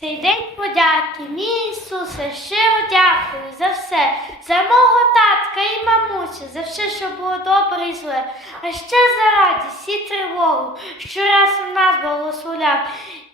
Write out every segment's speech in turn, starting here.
Цей день подяки, мій Ісусе, щиро дякую за все, за мого татка і мамусю, за все, що було добре і зле, а ще за радість і тривогу, що раз у нас благословляв,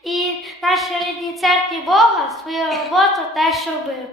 і нашій рідній церкві Бога свою роботу теж робив.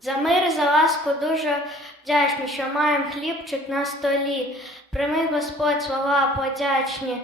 За мир, за ласку дуже вдячні, що маємо хлібчик на столі. Прийми, Господь, слова подячні,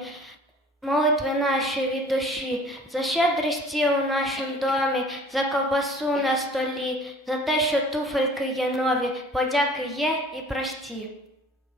молитви наші від душі, за щедрий стіл у нашому домі, за ковбасу на столі, за те, що туфельки є нові, подяки є і прості.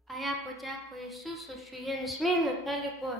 А я подякую Ісусу, що є незмінна та любов.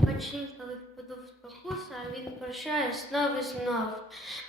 Хоч інколи впаду в спокуса, а Він прощає знову і знову.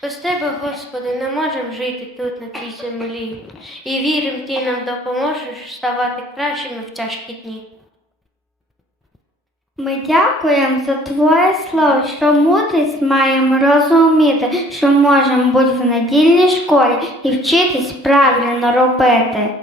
Без тебе, Господи, не можемо жити тут, на цій землі. І вірим, Ти нам допоможеш ставати кращими в тяжкі дні. Ми дякуємо за Твоє слово, що мудрість маємо розуміти, що можемо бути в недільній школі і вчитись правильно робити.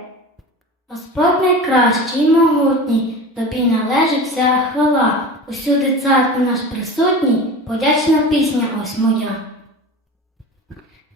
Господь найкращий і могутній, тобі належить вся хвала. Усюди цар наш присутній, подячна пісня ось моя.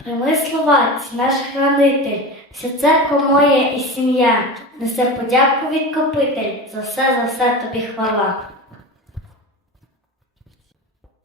Прими слова, наш хранитель, вся церква моя і сім'я, несе подяку від копитель, за все, за все тобі хвала.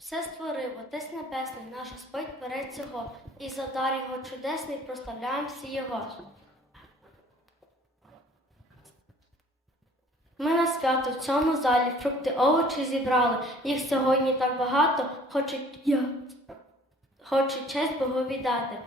Все створив Отець Небесний, наш Господь перед цього, і за дар його чудесний прославляємо всі його. Ми на свято в цьому залі фрукти овочі зібрали. Їх сьогодні так багато, хочуть я. Хочу честь Богу віддати.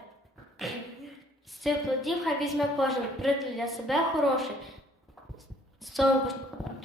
З цих плодів хай візьме кожен, прийде для себе хороший. Сон,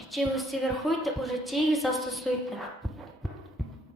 Чи усі верхуйте, у житті їх застосуйте.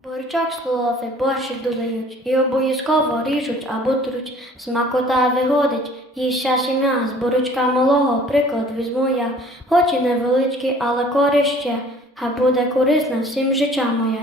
Борчок слови борщі додають, і обов'язково ріжуть або труть. Смакота вигодить, і ще сім'я з борочка малого приклад візьму я, хоч і невеличкий, але корище, хай буде корисна всім життя моє.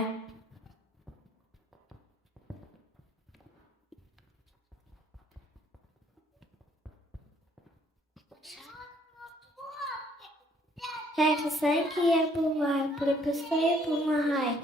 Як всякий я буваю, приписаю, помагай.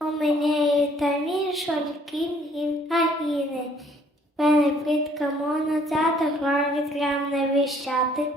У мене вітамін, шолькін, гімнагіни. Мене плітка взяти, грам грам не віщати.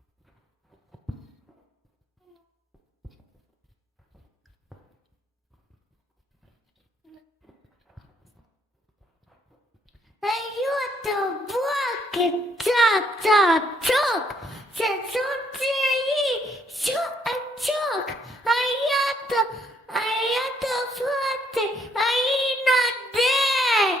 Аюта, боки, та-та-чок, це цуцеї, що очок, а я то, а я то флоти, а і на де,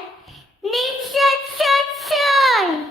не ця-ця-цяй.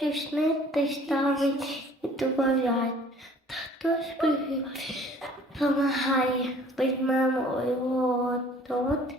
Пішли ти ставить і добавляй. Та хтось пригиб, помагає быть мамою тут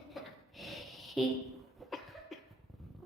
і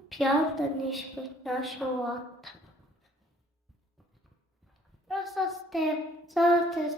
п'ята спить наша лата. Просто степ, золоте,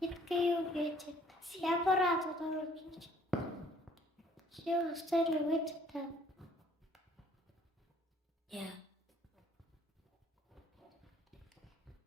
тільки увидіть. Я пораду дорогі. Сіло стелі витите.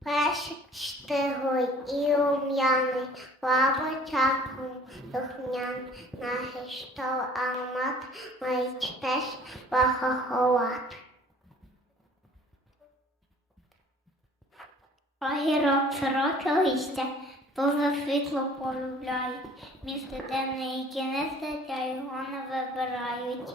Перший штигой і ум'яний, лавочаком духнян, нагіштов аромат, мають теж вахохолат. Огірок широке листя, дуже світло полюбляють, місце темне і кінець дитя його не вибирають.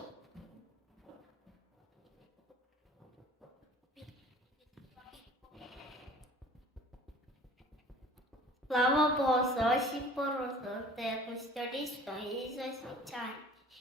Слава Богу, за осі порозу, ти як столі стоїть засвічай.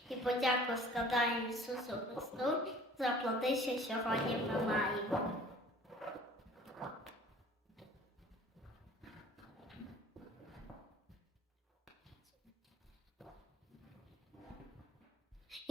І подяку складаємо Ісусу Христу за плоди, що сьогодні ми маємо.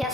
Я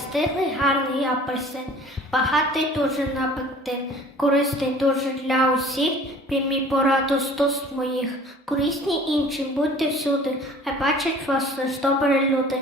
гарний апельсин, багатий дуже на пектин, корисний дуже для усіх, прямі пораду стос моїх. Корисні інші, будьте всюди, а бачать вас лиш добрі люди.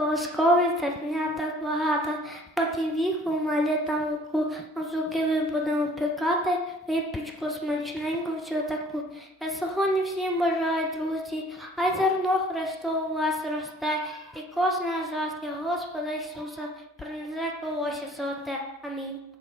Колоскові терня так багато, потім віку малі там луку, мазуки ви будемо пікати, випічку смачненьку всю таку. Я сьогодні всім бажаю, друзі, а зерно Христово у вас росте, і кожна з вас я Господа Ісуса принесе колосі золоте. Амінь.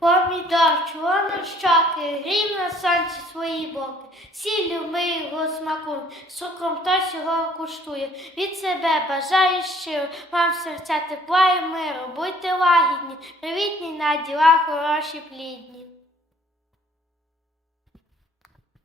Помідор, червоно щоки, грім на сонці свої боки, сіллю ми його смакуємо, цукром хтось його куштує. Від себе бажаю щиро, вам серця тепла і миру, будьте лагідні, привітні на діла хороші плідні.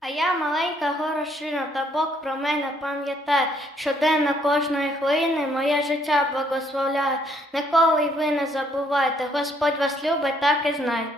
А я маленька горошина, та Бог про мене пам'ятає, щоденно кожної хвилини моє життя благословляє. Ніколи й ви не забувайте, Господь вас любить, так і знайте.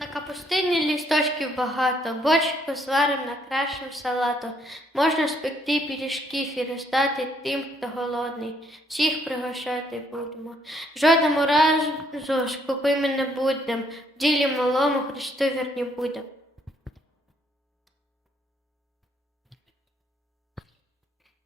На капустині лісточків багато, борщику сварим на кращим салату. Можна спекти пиріжків і роздати тим, хто голодний. Всіх пригощати будемо. Жодному разу ж купи ми не будем, в ділі малому Христу вірні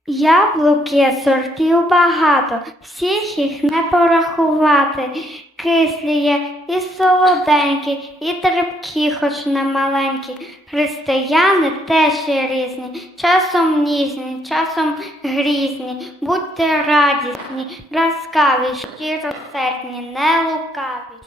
будем. Яблуки сортів багато, всіх їх не порахувати. Кислі є і солоденькі, і терпкі, хоч не маленькі. Християни теж є різні, часом ніжні, часом грізні. Будьте радісні, ласкаві, щиросердні, не лукаві.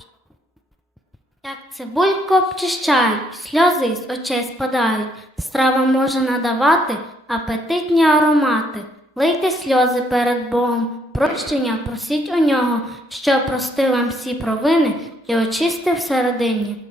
Як цибульку обчищають, сльози з очей спадають, страва може надавати апетитні аромати. Лийте сльози перед Богом, прощення просіть у нього, що простив вам всі провини і очистив всередині.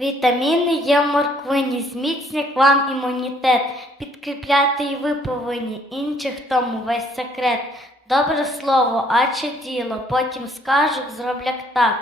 Вітаміни є в морквині, зміцнять вам імунітет, підкріпляти і ви повинні, інших тому весь секрет. Добре слово, а чи діло, потім скажуть, зроблять так.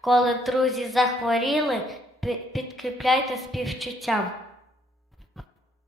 Коли друзі захворіли, підкріпляйте співчуттям.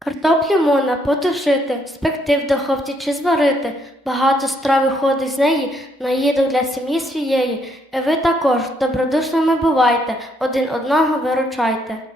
Картоплю можна потушити, спекти в духовці чи зварити. Багато страв виходить з неї на їду для сім'ї своєї. І ви також добродушними бувайте, один одного виручайте.